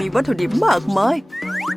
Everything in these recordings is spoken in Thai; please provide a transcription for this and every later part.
มีวัตถุดิบมากมาย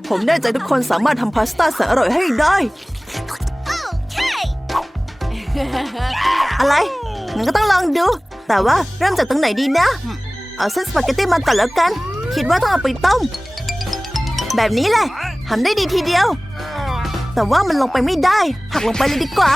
ผมแน่ใจทุกคนสามารถทำพาสต้าแสนอร่อยให้ได้ อะไรงั้นก็ต้องลองดู แต่ว่าเริ่มจากตรงไหนดีนะ เอาเส้นสปาเกตตี้มาก่อนแล้วกัน คิดว่าต้องเอาไปต้ม แบบนี้แหละทำได้ดีทีเดียว แต่ว่ามันลงไปไม่ได้ หักลงไปเลยดีกว่า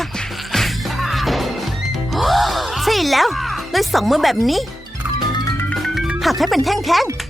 ใช่แล้วด้วยสองมือแบบนี้ หักให้เป็นแท่งๆ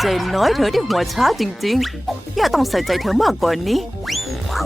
เจนน้อยเธอที่หัวช้าจริงๆ ย่าต้องใส่ใจเธอมากกว่านี้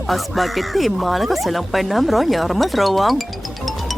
เอาสปาเกตตี้มาแล้วก็ใส่ลงไปน้ำร้อนอย่างระมัดระวัง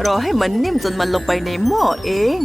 รอให้มันนิ่มจนมันลงไปในหม้อเอง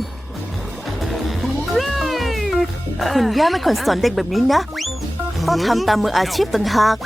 คุณย่าไม่ควรสอนเด็กแบบนี้นะ ต้องทำตามมืออาชีพต่างหาก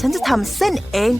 ฉันจะทำเส้นเอง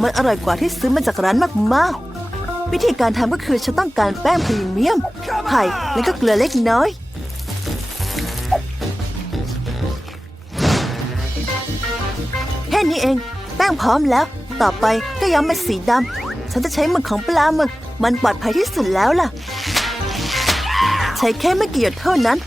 มันอร่อยกว่าที่ซื้อมาจากร้านมากๆวิธีการทำก็คือฉันต้องการแป้งพรีเมียม ไข่ และก็เกลือเล็กน้อย นี้เอง แป้งพร้อมแล้ว ต่อไปก็ย้อมเป็นสีดำ ฉันจะใช้หมึกของปลาหมึก มันปลอดภัยที่สุดแล้วล่ะ ใช้แค่ไม่กี่หยดเท่านั้น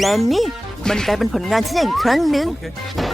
และนี่มันกลายเป็นผลงานฉันอย่างครั้งหนึ่ง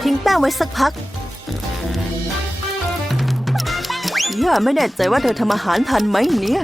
ทิ้งแป้งไว้สักพักย่าไม่แน่ใจว่าเธอทำอาหารทันไหมเนี่ย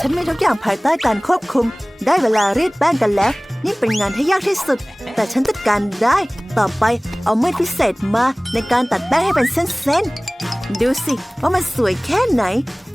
ฉันมีทุกอย่างภายใต้การควบคุม ได้เวลารีดแป้งกันแล้ว นี่เป็นงานที่ยากที่สุด แต่ฉันจัดการได้ ต่อไปเอามีดพิเศษมาในการตัดแป้งให้เป็นเส้นๆ ดูสิว่ามันสวยแค่ไหน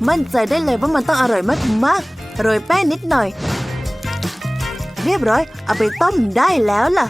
มั่นใจได้เลยว่ามันต้องอร่อยมากๆ โรยแป้งนิดหน่อย เรียบร้อย เอาไปต้มได้แล้วล่ะ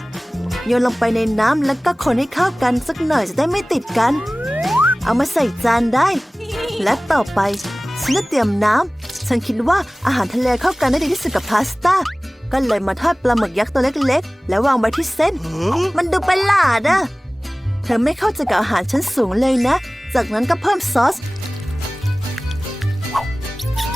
โยนลงไปในน้ำแล้วก็คนให้เข้ากันสักหน่อยจะได้ไม่ติดกัน เอามาใส่จานได้ และต่อไปฉันจะเตรียมน้ำฉันคิดว่าอาหารทะเลเข้ากันได้ดีที่สุดกับพาสต้า ก็เลยมาทอดปลาหมึกยักษ์ตัวเล็กๆ แล้ววางไว้ที่เส้น มันดูประหลาดอะเธอไม่เข้าใจกับอาหารชั้นสูงเลยนะ จากนั้นก็เพิ่มซอส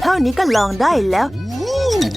เท่านี้ก็ลองได้แล้ว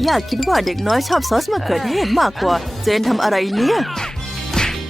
อยากคิดว่าเด็กน้อยชอบซอสมะเขือเทศมากกว่า เจนทำอะไรเนี่ย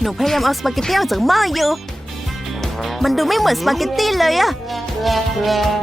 หนูพยายามเอาสปาเกตตี้ออกจากหม้ออยู่ มันดูไม่เหมือนสปาเกตตี้เลยอะ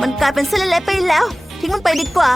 มันกลายเป็นเส้นเล็กๆไปแล้ว ทิ้งมันไปดีกว่า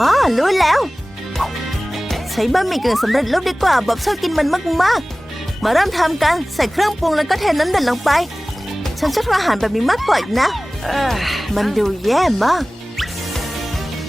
อ๋อรู้แล้ว ใช้บะหมี่กึ่งสำเร็จรูปดีกว่าบอบชอบกินมันมากๆ มาเริ่มทำกันใส่เครื่องปรุงแล้วก็เทน้ำเดือดลงไป ฉันชอบทำอาหารแบบนี้มากกว่านะ มันดูแย่มาก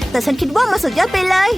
แต่ฉันคิดว่ามันสุดยอดไปเลย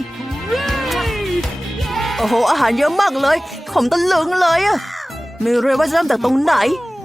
โอ้โห อาหารเยอะมากเลยผมตะลึงเลยอะไม่รู้ว่าจะเริ่มจากตรงไหน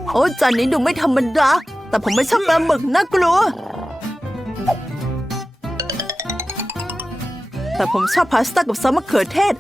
โอ้จานนี้ดูไม่ธรรมดา แต่ผมไม่ชอบปลาหมึกน่ากลัว แต่ผมชอบพาสต้ากับซอสมะเขือเทศ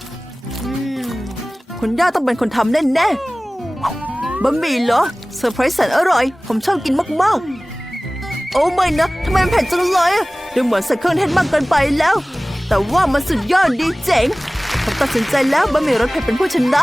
คุณย่าต้องเป็นคนทำแน่ๆบะหมี่เหรอเซอร์ไพรส์แสนอร่อย ผมชอบกินมากๆ โอ้ไม่นะทำไมมันเผ็ดจังเลยอะดูเหมือนใส่เครื่องเทศมากเกินไปแล้ว แต่ว่ามันสุดยอดดีเจ๋ง ผมตัดสินใจแล้วบะหมี่รสเผ็ดเป็นผู้ชนะ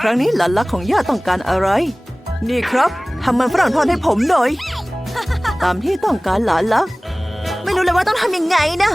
ครั้งนี้หลานรักของย่าต้องการอะไร นี่ครับทำมันฝรั่งทอดให้ผมหน่อย ตามที่ต้องการหลานรัก ไม่รู้เลยว่าต้องทำยังไงนะ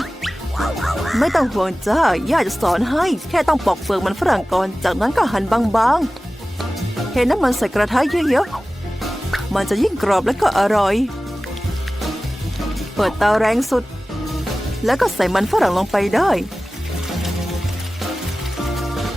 ไม่ต้องห่วงจ้า ย่าจะสอนให้ แค่ต้องปอกเปลือกมันฝรั่งก่อน จากนั้นก็หั่นบางๆเทน้ำมันใส่กระทะเยอะๆ มันจะยิ่งกรอบและก็อร่อย เปิดเตาแรงสุด แล้วก็ใส่มันฝรั่งลงไปได้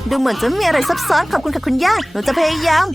ดูเหมือนจะไม่มีอะไรซับซ้อนขอบคุณค่ะคุณย่า หนูจะพยายาม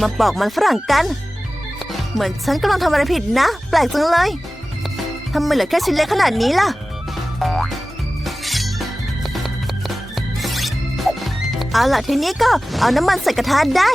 มาปอกมันฝรั่งกัน เหมือนฉันกำลังทำอะไรผิดนะ แปลกจังเลยำไมเหลือแค่ชิ้นเล็กขนาดนี้ล่ะ เอาล่ะทีนี้ก็เอาน้ำมันใส่กระทะได้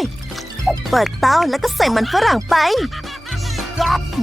เปิดเตาแล้วก็ใส่มันฝรั่งไป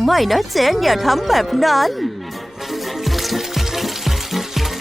ไม่นะเจนอย่าทำแบบนั้น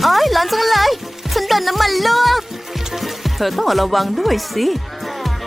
โอ้ยร้อนจังเลย ฉันโดนน้ำมันลวก เธอต้องระวังด้วยสิ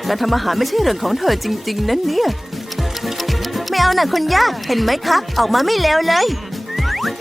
การทำอาหารไม่ใช่เรื่องของเธอจริง ๆ นั่นเนี่ย ไม่เอาหนักคุณย่า เห็นไหมคะ ออกมาไม่เลวเลย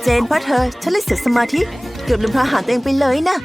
เจนเพราะเธอ ฉันเลยเสียสมาธิ เกือบลืมทำอาหารตัวเองไปเลยนะ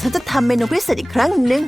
ฉันจะทำเมนูพิเศษอีกครั้งหนึ่ง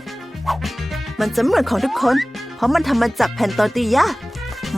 มันจะไม่เหมือนของทุกคน เพราะมันทำมาจากแผ่นตอร์ติยา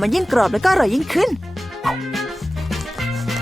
มันยิ่งกรอบแล้วก็อร่อยยิ่งขึ้น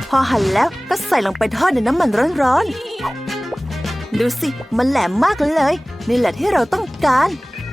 พอหั่นแล้วก็ใส่ลงไปทอดในน้ำมันร้อนๆ ดูสิ มันแหลมมากเลย นี่แหละที่เราต้องการ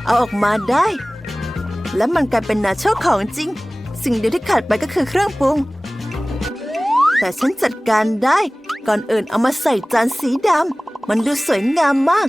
เอาออกมาได้ และมันกลายเป็นนาโชของจริง สิ่งเดียวที่ขาดไปก็คือเครื่องปรุง แต่ฉันจัดการได้ ก่อนอื่นเอามาใส่จานสีดำ มันดูสวยงามมาก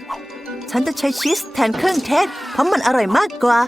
ฉันจะใช้ชีสแทนเครื่องเทศ เพราะมันอร่อยมากกว่า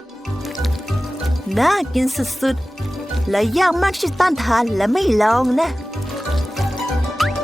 น่ากินสุดๆ และยากมากที่ต้านทานและไม่ลองนะ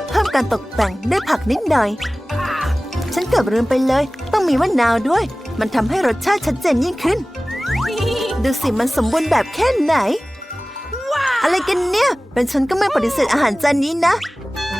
เพิ่มการตกแต่งด้วยผักนิดหน่อย ฉันเกือบลืมไปเลย ต้องมีมะนาวด้วย มันทำให้รสชาติชัดเจนยิ่งขึ้น ดูสิมันสมบูรณ์แบบแค่ไหน อะไรกันเนี่ย เป็นฉันก็ไม่ปฏิเสธอาหารจานนี้นะ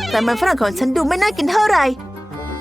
แต่มันฝรั่งของฉันดูไม่น่ากินเท่าไหร่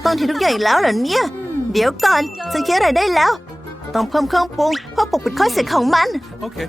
ต้องทิ้งทุกอย่างอีกแล้วเหรอเนี่ย เดี๋ยวก่อนฉันคิดอะไรได้แล้ว ต้องเพิ่มเครื่องปรุงเพื่อปกปิดข้อเสียของมัน Okay.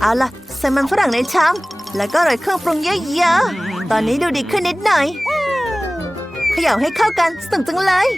เอาล่ะใส่มันฝรั่งในชามแล้วก็โรยเครื่องปรุงเยอะๆตอนนี้ดูดีขึ้นนิดหน่อยเขย่าให้เข้ากันสนุกจังเลย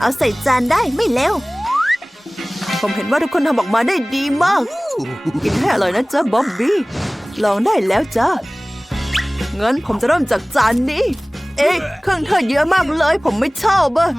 เอาใส่จานได้ไม่เร็วผมเห็นว่าทุกคนทำออกมาได้ดีมาก กินให้อร่อยนะจ๊ะบ๊อบบี้ ลองได้แล้วจ้ะงั้นผมจะเริ่มจากจานนี้ เอ๊ะเครื่องเทศเยอะมากเลย ผมไม่ชอบอะ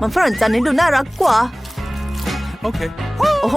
มันฝรั่งจานนี้ดูน่ารักกว่า Okay. โอ้โห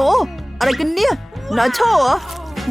อะไรกันเนี่ยนาโชเหรอ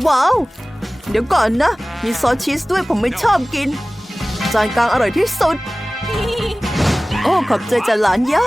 ว้าว เดี๋ยวก่อนนะ มีซอสชีสด้วยผมไม่ชอบกิน จานกลางอร่อยที่สุด โอ้ขอบใจจากหลานย่า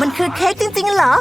มันคือเค้กจริงๆเหรอ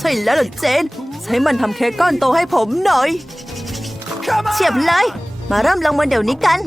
ใช่แล้วเหรอเจน ใช้มันทำเค้กก้อนโตให้ผมหน่อย เฉียบเลย มาเริ่มลงมือเดี๋ยวนี้กัน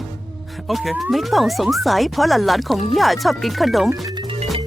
Okay. ไม่ต้องสงสัยเพราะหลานๆของย่าชอบกินขนม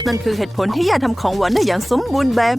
นั่นคือเหตุผลที่ย่าทำของหวานได้อย่างสมบูรณ์แบบ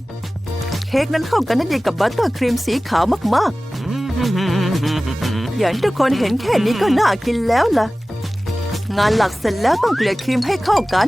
เค้กนั้นเข้ากันได้ดีกับบัตเตอร์ครีมสีขาวมากๆ อย่างที่ทุกคนเห็นแค่นี้ก็น่ากินแล้วล่ะ งานหลักเสร็จแล้วต้องเกลี่ยครีมให้เข้ากัน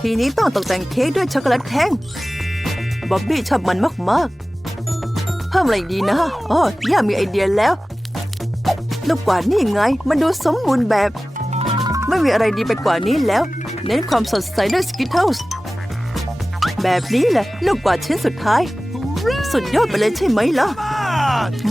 ทีนี้ต้องตกแต่งเค้กด้วยช็อกโกแลตแท่ง บ๊อบบี้ชอบมันมากๆ เพิ่มอะไรดีนะอ๋อย่ามีไอเดียแล้ว ลูกกวาดนี่ไง มันดูสมบูรณ์แบบ ไม่มีอะไรดีไปกว่านี้แล้ว เน้นความสดใสด้วยสกิทเทิลส์แบบนี้แหละ ลูกกวาดชิ้นสุดท้าย สุดยอดไปเลยใช่ไหมล่ะ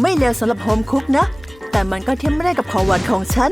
ไม่เลวสำหรับโฮมคุกนะ แต่มันก็เทียบไม่ได้กับของหวานของฉัน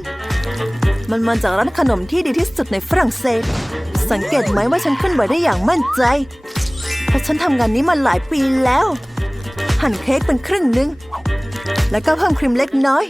มันมาจากร้านขนมที่ดีที่สุดในฝรั่งเศส สังเกตไหมว่าฉันขึ้นไหวได้อย่างมั่นใจ เพราะฉันทำงานนี้มาหลายปีแล้ว หั่นเค้กเป็นครึ่งหนึ่งแล้วก็เพิ่มครีมเล็กน้อย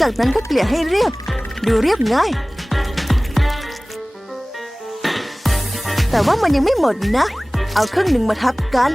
จากนั้นก็เกลี่ยให้เรียบ ดูเรียบง่าย แต่ว่ามันยังไม่หมดนะ เอาครึ่งหนึ่งมาทับกัน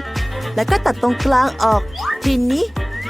แล้วก็ตัดตรงกลางออก ทีนี้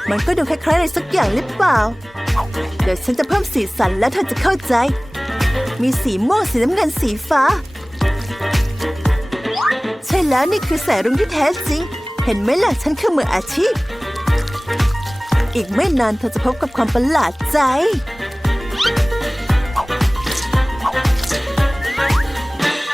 มันก็ดูคล้ายๆอะไรสักอย่างหรือเปล่า เดี๋ยวฉันจะเพิ่มสีสันแล้วเธอจะเข้าใจ มีสีม่วงสีน้ำเงินสีฟ้า ใช่แล้วนี่คือแสงรุ้งที่แท้จริง เห็นไหมล่ะฉันคือมืออาชีพ อีกไม่นานเธอจะพบกับความประหลาดใจ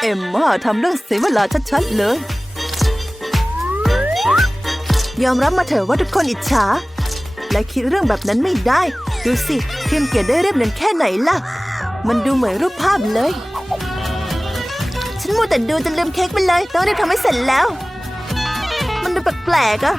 เอ็มมาทำเรื่องเสียเวลาชัดๆเลย ยอมรับมาเถอะว่าทุกคนอิจฉา และคิดเรื่องแบบนั้นไม่ได้ ดูสิพิมเขียนได้เรียบเนียนแค่ไหนล่ะ มันดูเหมือนรูปภาพเลย ฉันมัวแต่ดูจนลืมเค้กไปเลย ต้องรีบทำให้เสร็จแล้ว มันดูแปลกๆอะ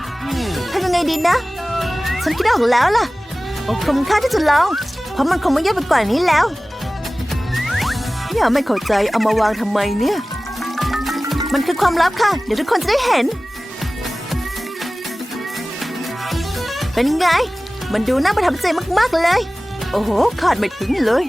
ทำยังไงดีนะ ฉันคิดออกแล้วล่ะคุ้มค่าที่จะลอง เพราะมันคงไม่ยากไปกว่านี้แล้วอย่าไม่เข้าใจเอามาวางทำไมเนี่ย มันคือความลับค่ะ เดี๋ยวทุกคนจะได้เห็น เป็นไง มันดูน่าประทับใจมากๆเลย โอ้โหคาดไม่ถึงเลย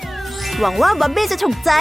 หวังว่าบับบี้จะถูกใจ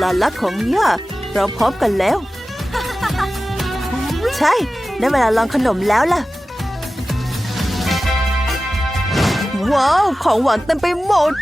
ลานรักของย่าเราพร้อมกันแล้ว ใช่ได้เวลาลองขนมแล้วล่ะ ว้าว ของหวานเต็มไปหมด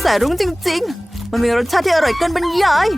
แสรุ้งจริง ๆ มันมีรสชาติที่อร่อยเกินบรรยาย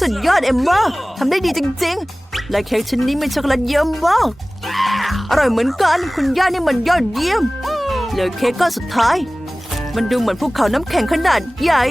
สุดยอดเอ็มมาทำได้ดีจริง ๆ และเค้กชิ้นนี้มีช็อกโกแลตเยอะมากอร่อยเหมือนกัน คุณย่านี่มันยอดเยี่ยม เหลือเค้กก้อนสุดท้าย มันดูเหมือนภูเขาน้ำแข็งขนาดใหญ่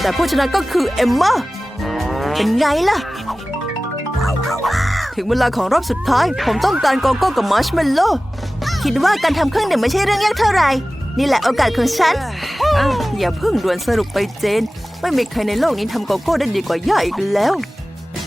แต่ผู้ชนะก็คือเอมมาเป็นไงล่ะ ถึงเวลาของรอบสุดท้าย ผมต้องการโกโก้กับมาร์ชเมลโล่คิดว่าการทำเครื่องดื่มไม่ใช่เรื่องยากเท่าไหร่ นี่แหละโอกาสของฉันออย่าเพิ่งด่วนสรุปไปเจน ไม่มีใครในโลกนี้ทำโกโก้ได้ดีกว่าย่าอีกแล้ว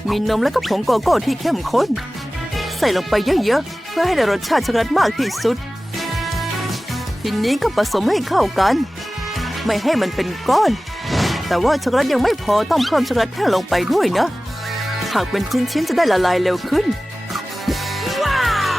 มีนมและก็ผงโกโก้ที่เข้มข้น ใส่ลงไปเยอะๆ เพื่อให้ได้รสชาติช็อกโกแลตมากที่สุด ทีนี้ก็ผสมให้เข้ากัน ไม่ให้มันเป็นก้อน แต่แต่ว่าช็อกโกแลตยังไม่พอต้องเพิ่มช็อกโกแลตแท่งลงไปด้วยนะ หากเป็นชิ้นๆจะได้ละลายเร็วขึ้น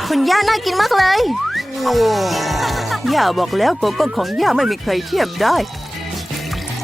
คุณย่าน่ากินมากเลย ย่าบอกแล้วโกโก้ของย่าไม่มีใครเทียบได้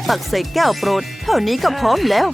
ตักใส่แก้วโปรด เท่านี้ก็พร้อมแล้ว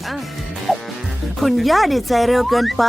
คุณย่าดีใจเร็วเกินไป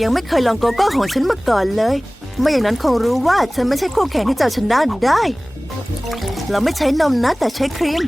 ยังไม่เคยลองโกโก้ของฉันมาก่อนเลย ไม่อย่างนั้นคงรู้ว่าฉันไม่ใช่คู่แข่งที่จะเอาชนะได้ เราไม่ใช้นมนะแต่ใช้ครีม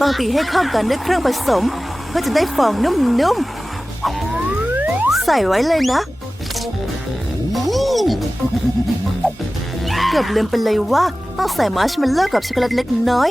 ต้องตีให้เข้ากันด้วยเครื่องผสม เพื่อจะได้ฟองนุ่มๆ ใส่ไว้เลยนะ เกือบลืมไปเลยว่าต้องใส่มาร์ชเมลโล่กับช็อกโกแลตเล็กน้อย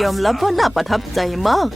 ยอมรับว่าน่าประทับใจมาก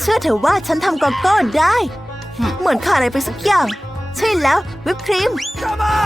เชื่อเถอะว่าฉันทำกโก้ได้ เหมือนขาดอะไรไปสักอย่าง ใช่แล้ววิปครีม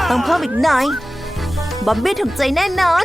ต้องเพิ่มอีกหน่อย บอบบี้ถูกใจแน่นอน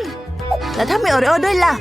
แล้วถ้ามีโอรีโอด้วยล่ะ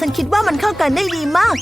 ฉันคิดว่ามันเข้ากันได้ดีมาก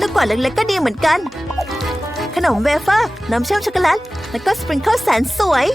ลูกกวาดเล็กๆก็ดีเหมือนกัน ขนมเวเฟอร์ น้ำเชื่อมช็อกโกแลต แล้วก็สปริงเกิลแสนสวย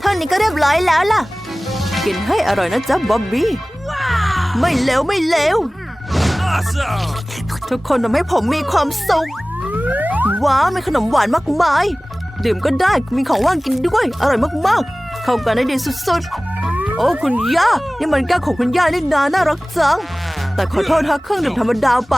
เท่านี้ก็เรียบร้อยแล้วล่ะ กินให้อร่อยนะจ๊ะบ๊อบบี้ ไม่เลวไม่เลว Awesome! ทุกคนทำให้ผมมีความสุข ว้าวมีขนมหวานมากมาย ดื่มก็ได้มีของว่างกินด้วย อร่อยมากๆ เข้ากันได้ดีสุดๆ โอ้คุณย่า นี่มันแก้วของคุณย่านี่นาน่ารักจัง แต่ขอโทษทักเครื่องดื่มธรรมดาไป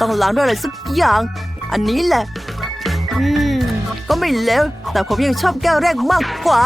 ต้องล้างด้วยอะไรสักอย่าง อันนี้แหละ ก็ไม่เลวแต่ผมยังชอบแก้วแรกมากกว่า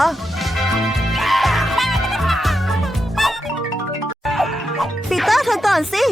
ปีเตอร์เธอก่อนสิ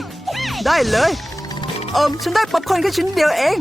ได้เลย เอิมฉันได้ป๊อปคอร์นแค่ชิ้นเดียวเอง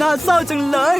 น่าเศร้าจังเลย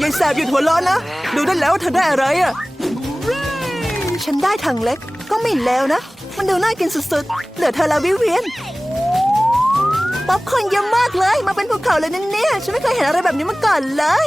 ยายแสบหยุดหัวเราะนะ ดูได้แล้วว่าเธอได้อะไรอะ ฉันได้ถังเล็ก ก็ไม่แล้วนะ มันดูน่ากินสุดๆ เหลือเธอแล้ววิเวียน ป๊อปคอร์นเยอะมากเลย มาเป็นภูเขาเลยนะเนี่ย ฉันไม่เคยเห็นอะไรแบบนี้มาก่อนเลย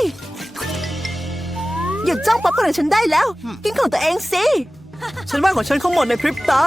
หยุดจ้องป๊อปคอร์นของฉันได้แล้ว กินของตัวเองสิ ฉันว่าของฉันคงหมดในพริบตา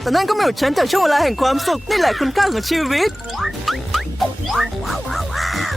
แต่นั่นก็ไม่หยุดฉันจากช่วงเวลาแห่งความสุขนี่แหละคุณค่าของชีวิต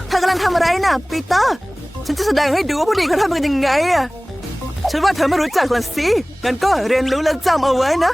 เธอกำลังทำอะไรน่ะปีเตอร์ ฉันจะแสดงให้ดูว่าผู้ดีเขาทำกันยังไงอะ ฉันว่าเธอไม่รู้จักละสิงั้นก็เรียนรู้และจำเอาไว้นะ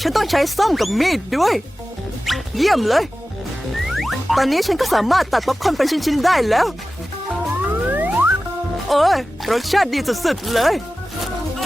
ฉันต้องใช้ส้อมกับมีดด้วย เยี่ยมเลย ตอนนี้ฉันก็สามารถตัดป๊อปคอร์นเป็นชิ้นๆได้แล้ว โอ้ยรสชาติดีสุดๆเลย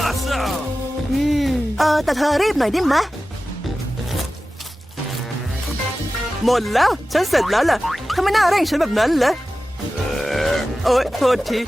Awesome! เออแต่เธอรีบหน่อยได้ไหมหมดแล้ว ฉันเสร็จแล้วล่ะทำไมน่าเร่งฉันแบบนั้นเลยโอ้ยโทษที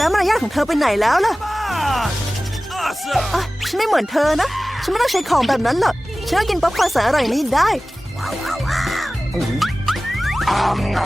แล้วมารยาทของเธอไปไหนแล้วล่ะ Awesome! อะฉันไม่เหมือนเธอนะ ฉันไม่ต้องใช้ของแบบนั้นหรอก ฉันก็กินป๊อปคอร์นแสนอร่อยนี้ได้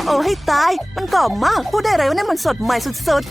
โอ้ให้ตาย มันกรอบมาก พูดได้ไรว่านี่มันสดใหม่สุด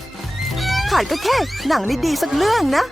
ๆ ขาดก็แค่ หนังดีๆสักเรื่องนะ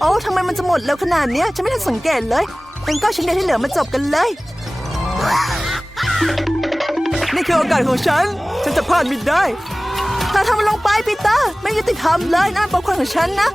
โอ้ทำไมมันจะหมดเร็วขนาดเนี้ย ฉันไม่ทันสังเกตเลยเป็นก็ชิ้นเดียวที่เหลือมาจบกันเลย นี่คือโอกาสของฉัน ฉันจะพลาดไม่ได้เธอทำมันลงไปปีเตอร์ไม่ยุติธรรมเลยนะป๊อปคนของฉันนะ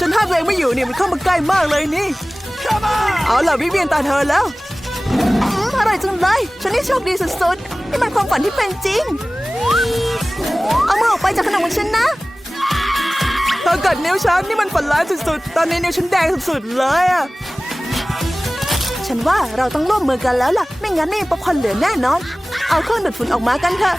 ฉันห้ามตัวเองไม่อยู่เนี่ยมันเข้ามาใกล้มากเลยนี่ เอาล่ะวิเวียนตาเธอแล้วอร่อยจังเลยฉันนี่โชคดีสุดๆนี่มันความฝันที่เป็นจริง เอามือออกไปจากขนมของฉันนะเธอกัดนิ้วฉันนี่มันฝันร้ายสุดๆ ตอนนี้นิ้วฉันแดงสุดๆเลยอะฉันว่าเราต้องร่วมมือกันแล้วล่ะ ไม่งั้นนี่ป๊อปคอนเหลือแน่นอน เอาเครื่องดูดฝุ่นออกมากันเถอะ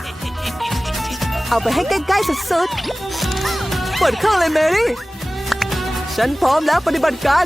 เอาไปให้ใกล้ๆสุดๆเปิดเครื่องเลยเมรี่ ฉันพร้อมแล้วปฏิบัติการ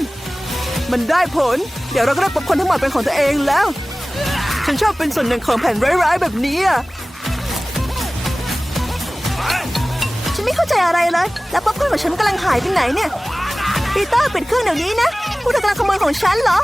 มันได้ผล เดี๋ยวเราก็ได้ป๊อปคอร์นทั้งหมดเป็นของตัวเองแล้ว ฉันชอบเป็นส่วนหนึ่งของแผ่นร้ายๆแบบนี้อะฉันไม่เข้าใจอะไรเลย แล้วป๊อปคอร์นของฉันกำลังหายไปไหนเนี่ยปีเตอร์ปิดเครื่องเดี๋ยวนี้นะพวกเธอกำลังขโมยของฉันเหรอ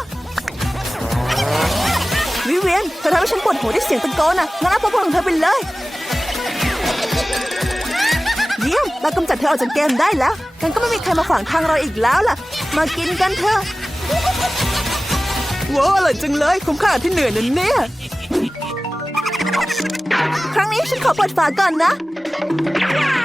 วิเวียนเธอทำให้ฉันปวดหัวด้วยเสียงตะโกนอะงั้นเอาป๊อปคอร์นของเธอไปเลย เยี่ยมเรากำจัดเธอออกจากเกมได้แล้วกันก็ไม่มีใครมาขวางทางเราอีกแล้วล่ะ มากินกันเถอะว้าวอร่อยจังเลยคุ้มค่าที่เหนื่อยนั่นเนี่ยครั้งนี้ฉันขอเปิดฝาก่อนนะ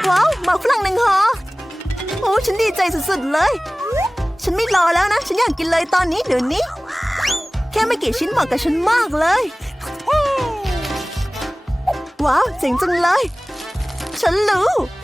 ว้าวหมากฝรั่งหนึ่งห่อโอ้ฉันดีใจสุดๆเลย ฉันไม่รอแล้วนะ ฉันอยากกินเลยตอนนี้เดี๋ยวนี้ แค่ไม่กี่ชิ้นเหมาะกับฉันมากเลย ว้าวเจ๋งจังเลย ฉันรู้ Cool! Wow!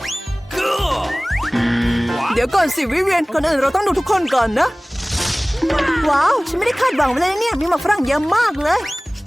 เดี๋ยวก่อนสิวิเวียนก่อนอื่นเราต้องดูทุกคนก่อนนะ ว้าว ฉันไม่ได้คาดหวังไว้เลยเนี่ย มีหมากฝรั่งเยอะมากเลย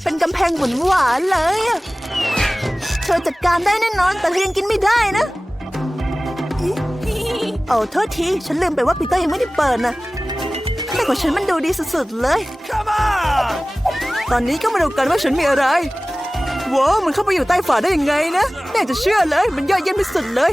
เป็นกำแพงหวานหวานๆเลยอะเธอจัดการได้แน่นอน แต่เธอยังกินไม่ได้นะโอ้โทษที ฉันลืมไปว่าปีเตอร์ยังไม่ได้เปิดนะแต่ของฉันมันดูดีสุดๆเลย Come on! ตอนนี้ก็มาดูกันว่าฉันมีอะไรว้าวมันเข้าไปอยู่ใต้ฝาได้ยังไงนะไม่อยากจะเชื่อเลย มันยอดเยี่ยมที่สุดเลย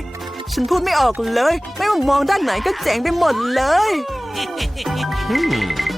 ฉันพูดไม่ออกเลย ไม่ว่ามองด้านไหนก็เจ๋งไปหมดเลย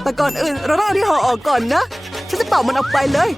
แต่ก่อนอื่นเราต้องเอาที่ห่อออกก่อนนะ ฉันจะเป่ามันออกไปเลย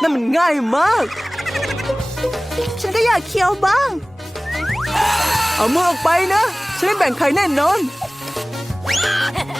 นั่นมันง่ายมาก ฉันก็อยากเคี้ยวบ้าง เอามือออกไปนะ ฉันไม่แบ่งใครแน่นอน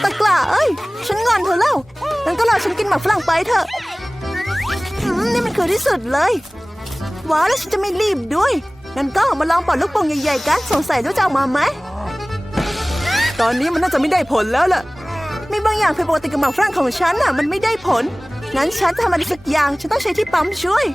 ตะกล้าเอ้ย ฉันงอนเธอแล้วงั้นก็รอฉันกินหมากฝรั่งไปเถอะอืมนี่มันคือที่สุดเลย ว้าวแล้วฉันจะไม่รีบด้วย งั้นก็มาลองเป่าลูกโป่งใหญ่ๆกันสงสัยว่าจะเอามาไหม ตอนนี้มันน่าจะไม่ได้ผลแล้วล่ะ มีบางอย่างผิดปกติกับหมากฝรั่งของฉันน่ะ มันไม่ได้ผล งั้นฉันจะทำอะไรสักอย่าง ฉันต้องใช้ที่ปั๊มช่วย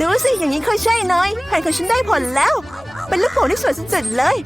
ดูสิอย่างนี้ค่อยใช่น้อยแผนของฉันได้ผลแล้ว เป็นลูกโป่งที่สวยสุดๆเลย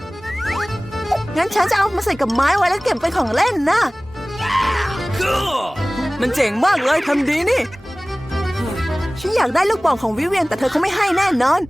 งั้นฉันจะเอามาใส่กับไม้ไว้แล้วเก็บเป็นของเล่นนะ Cool! มันเจ๋งมากเลยทำดีนี่ ฉันอยากได้ลูกบอลของวิเวียนแต่เธอเขาไม่ให้แน่นอน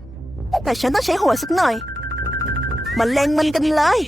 แต่ฉันต้องใช้หัวสักหน่อยมาเล็งมันกันเลย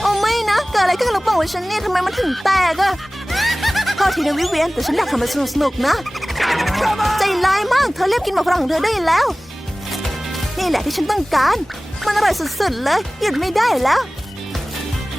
โอ้ไม่นะ เกิดอะไรขึ้นกับลูกบอลของฉันเนี่ยทำไมมันถึงแตกอะโทษทีนะวิเวียนแต่ฉันอยากทำมันสนุกๆนะ ใจร้ายมาก เธอเรียบกินหมากฝรั่งของเธอได้แล้ว นี่แหละที่ฉันต้องการ มันอร่อยสุดๆเลยหยุดไม่ได้แล้ว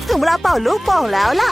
ถึงเวลาเป่าลูกโป่งแล้วล่ะ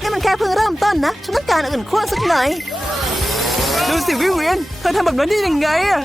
นี่มันแค่เพิ่งเริ่มต้นนะ ฉันต้องการอื่นขั้วสักหน่อย ดูสิวิเวียน เธอทำแบบนั้นได้ยังไงอะ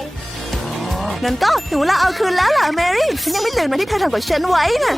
งั้นก็ถึงเวลาเอาคืนแล้วล่ะแมรี่ ฉันยังไม่ลืมนะที่เธอทำกับฉันไว้น่ะ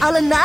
เอาละนะ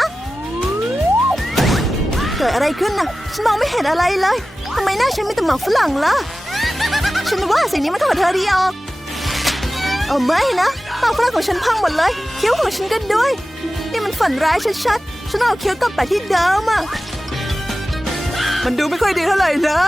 เกิดอะไรขึ้นน่ะ ฉันมองไม่เห็นอะไรเลย ทำไมหน้าฉันมีแต่หมอกฝรั่งล่ะ ฉันว่าสิ่งนี้มันเข้ากับเธอดีออก เอาไม่นะหมอกฝรั่งของฉันพังหมดเลย คิ้วของฉันก็ด้วย นี่มันฝันร้ายชัดๆ ฉันเอาคิ้วกลับไปที่เดิมอะมันดูไม่ค่อยดีเท่าไหร่นะ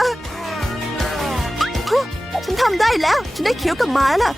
ฉันทำได้แล้ว ฉันได้เขียวกับไม้แล้วล่ะ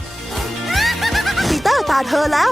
ตาเธอแล้ว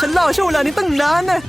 ฉันรอช่วงเวลานี้ตั้งนานนะ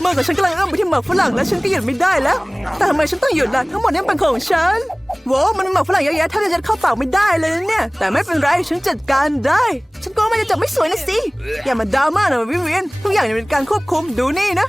เมื่อกับฉันกำลังเอื้อมไปที่หมากฝรั่งแล้วฉันก็หยุดไม่ได้แล้ว แต่ทำไมฉันต้องหยุดล่ะทั้งหมดนี้เป็นของฉันโว้มันหมากฝรั่งเยอะแยะถ้าจะยัดเข้าปากไม่ได้เลยเนี่ย แต่ไม่เป็นไรฉันจัดการได้ ฉันกลัวมันจะจบไม่สวยนะสิ อย่ามาดราม่าหนะวิเวียนทุกอย่างเนี่ยเป็นการควบคุมดูนี่นะ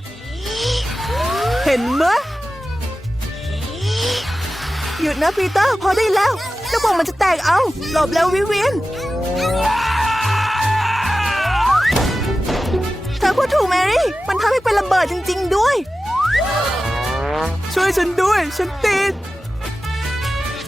เห็นไหมหยุดนะปีเตอร์พอได้แล้ว แลูกบอลมันจะแตกเอาหลบแล้ววิเวียน อพูดถูกแมรี่ มันทำให้เป็นระเบิดจริง ๆ ด้วย ช่วยฉันด้วย ฉันติด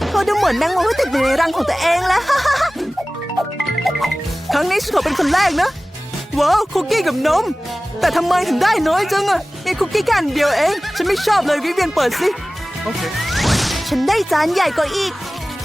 เธอดูเหมือนแมงมุมที่ติดอยู่ในรังของตัวเองแล้ว ครั้งนี้ฉันขอเป็นคนแรกนะ ว้าวคุกกี้กับนม แต่ทำไมถึงได้น้อยจังอะมีคุกกี้แค่อันเดียวเอง ฉันไม่ชอบเลยวิเวียนเปิดสิฉันได้จานใหญ่กว่าอีก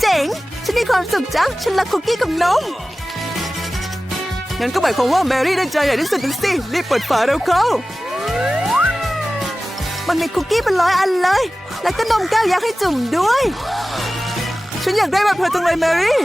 เจ๋ง ฉันมีความสุขจัง ฉันรักคุกกี้กับนม งั้นก็หมายความว่าแมรี่ได้จใหญ่ที่สุดนะสิ รีบเปิดฝาเร็วเข้า มันมีคุกกี้เป็นร้อยอันเลย แล้วก็นมแก้วยักษ์ให้จุ่มด้วย ฉันอยากได้แบบเธอจังเลยแมรี่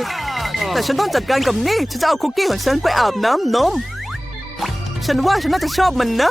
แต่ฉันต้องจัดการกับนี่ ฉันจะเอาคุกกี้ของฉันไปอาบน้ำนม ฉันว่าฉันน่าจะชอบมันนะ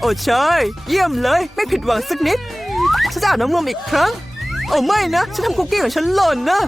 โอ้ใช่ เยี่ยมเลย ไม่ผิดหวังสักนิด ฉันจะอาบน้ำนมอีกครั้ง โอ้ไม่นะ ฉันทำคุกกี้ของฉันหล่นนะ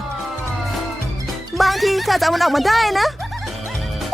บางทีเธอจะเอามันออกมาได้นะ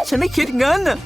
ฉันไม่คิดเงินนะ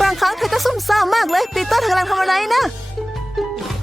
บางครั้งเธอก็ซุ่มซ่ามมากเลยปีเตอร์เธอกำลังทำอะไรนะ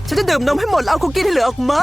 ฉันจะดื่มนมให้หมดแล้วเอาคุกกี้ที่เหลือออกมา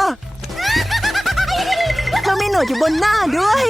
เธอมีหนวดอยู่บนหน้าด้วย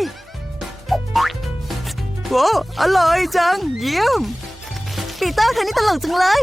โว้อร่อยจัง เยี่ยม ปีเตอร์เธอนี่ตลกจังเลย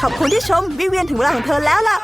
ขอบคุณที่ชมวิเวียนถึงเวลาของเธอแล้วล่ะ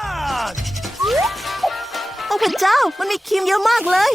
โอ้พระเจ้า มันมีครีมเยอะมากเลย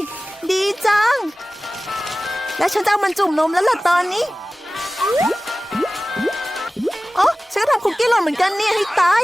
ดีจัง และฉันจะเอามันจุ่มนมแล้วล่ะตอนนี้โอ้ฉันก็ทำคุกกี้หล่นเหมือนกันเนี่ยให้ตาย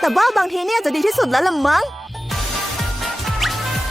แต่ว่าบางทีเนี่ยจะดีที่สุดแล้วล่ะมั้ง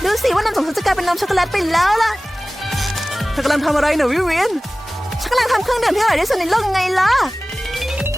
ดูสิว่านมของฉันจะกลายเป็นนมช็อกโกแลตไปแล้วล่ะเธอกำลังทำอะไรเนอะวิเวียนฉันกำลังทำเครื่องดื่มที่อร่อยที่สุดในโลกไงล่ะ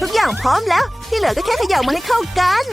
ทุกอย่างพร้อมแล้ว ที่เหลือก็แค่เขย่ามันให้เข้ากัน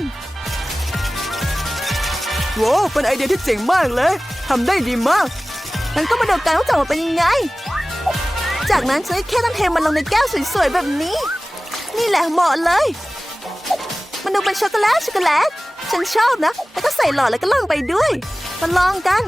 โว้เป็นไอเดียที่เจ๋งมากเลยทำได้ดีมาก งั้นก็มาดูกันว่าจะออกมาเป็นยังไง จากนั้นฉันก็แค่ต้องเทมันลงในแก้วสวยๆแบบนี้ นี่แหละเหมาะเลย มันดูเป็นช็อกโกแลตช็อกโกแลต ฉันชอบนะ แล้วก็ใส่หลอดแล้วก็ลงไปด้วย มาลองกัน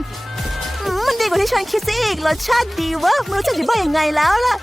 อืมมันดีกว่าที่ฉันคิดซะอีกรสชาติดีเวะไม่รู้จะอธิบายยังไงแล้วล่ะ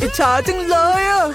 อิจฉาจังเลยอะ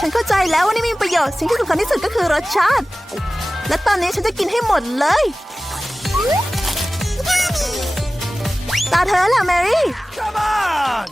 ฉันเข้าใจแล้วว่านี่มีประโยชน์สิ่งที่สำคัญที่สุดก็คือรสชาติ และตอนนี้ฉันจะกินให้หมดเลยตา เธอแล้วแมรี่ Come on!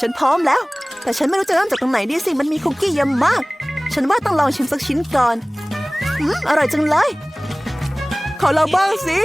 ฉันพร้อมแล้ว แต่ฉันไม่รู้จะเริ่มจากตรงไหนดีสิ มันมีคุกกี้เยอะมาก ฉันว่าต้องลองชิมสักชิ้นก่อน อืม อร่อยจังเลย ขอเราบ้างสิ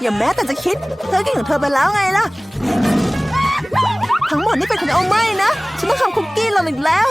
อย่าแม้แต่จะคิด เธอกินของเธอไปแล้วไงล่ะ ทั้งหมดนี่เป็นของเอาไม่นะ ฉันต้องทำคุกกี้เราอีกแล้ว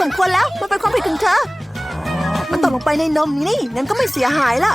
สมควรแล้ว มันเป็นความผิดของเธอ มันตกลงไปในนมนี่ งั้นก็ไม่เสียหายล่ะ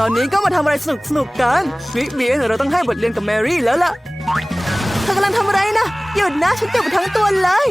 ตอนนี้ก็มาทำอะไรสนุกสนุกๆกันวิเวียนเราต้องให้บทเรียนกับแมรี่แล้วล่ะเธอกำลังทำอะไรนะหยุดนะฉันเจ็บทั้งตัวเลย